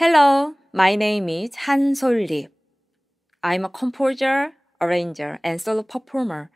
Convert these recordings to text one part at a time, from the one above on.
Hello, my name is Han Solip. I'm a composer, arranger, and solo performer,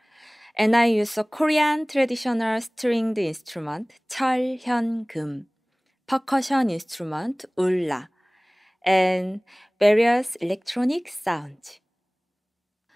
and I use a Korean traditional stringed instrument, 철현금, percussion instrument, 울라, and various electronic sounds.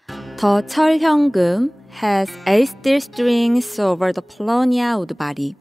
The 철현금 has eight steel strings over the Paulownia wood body,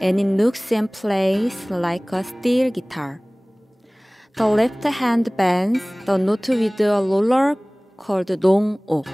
and it looks and plays like a steel guitar. The left hand bends the note with a roller called dong o,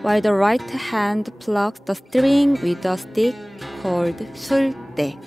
while the right hand plucks the string with a stick called sulde.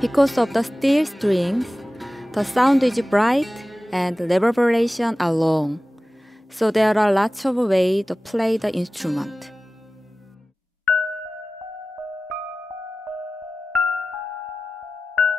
Because of the steel strings, the sound is bright and reverberation are long, so there are lots of ways to play the instrument.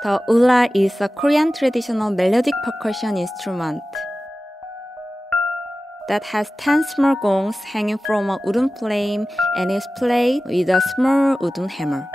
The ula is a Korean traditional melodic percussion instrument that has 10 small gongs hanging from a wooden frame and is played with a small wooden hammer.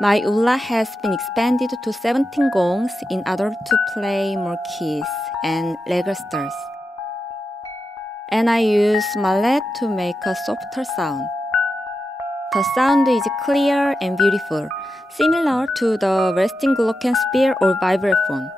My ula has been expanded to 17 gongs in order to play more keys and registers. And I use mallet to make a softer sound. The sound is clear and beautiful, similar to the resting glockenspiel or vibraphone.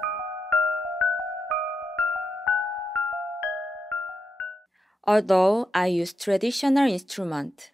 Although I use traditional instrument,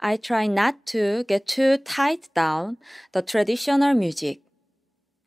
I try not to get too tied down the traditional music,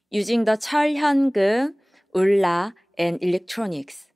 using the 철현금, 울라, and electronics.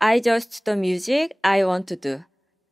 I just the music I want to do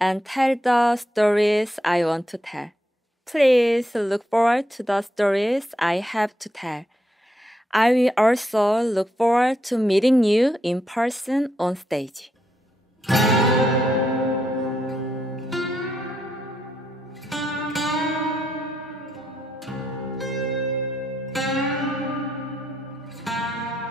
and tell the stories I want to tell. Please look forward to the stories I have to tell. I will also look forward to meeting you in person on stage.